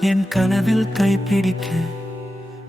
என் கனவில் கைப்பிடிக்க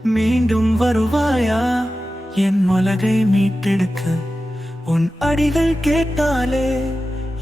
மீண்டும் வருவாயா? என் உலகை மீட்டெடுக்க உன் அடிகள் கேட்டாலே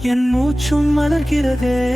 என் மூச்சும் மலர்கிறதே.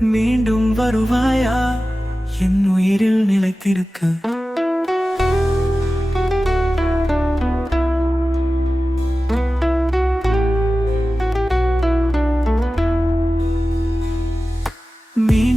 மீண்டும் வருவாயா? என் உயிரில் நிலைத்திருக்க. மீண்டும்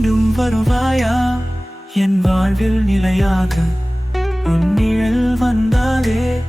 என் வாழ்வில் நிலையாக உன் நிழல் வந்தாலே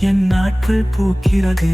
என் நாட்கள் பூக்கிறது.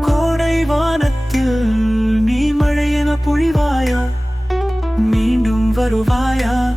கோடை வானத்தில் நீ மழையென பொழிவாயா? மீண்டும் வருவாயா?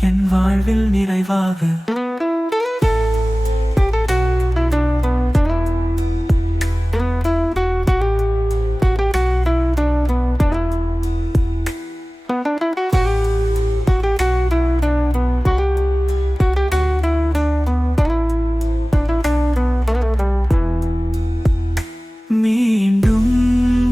என் வாழ்வில் நிறைவாக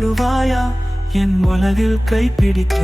வருவாயா? என் உலகில் கைப்பிடிக்க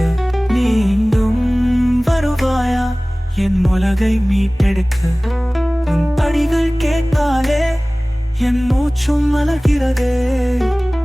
மீண்டும் வருவாயா? என் உலகை மீட்டெடுக்க உன் படிகள் கேட்டாலே என் மூச்சும் மலர்கிறதே.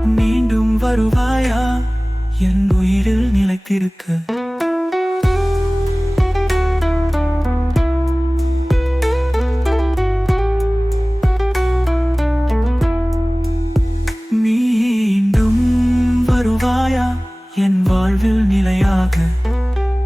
மீண்டும் வருவாயா? என் உயிரில் நிலைத்திருக்க. நிலையாக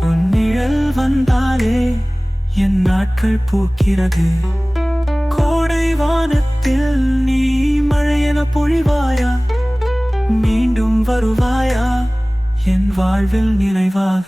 உன் நிழல் வந்தாலே என் நாட்கள் பூக்கிறது. கோடை வானத்தில் நீ மழையென பொழிவாயா? மீண்டும் வருவாயா? என் வாழ்வில் நிறைவாக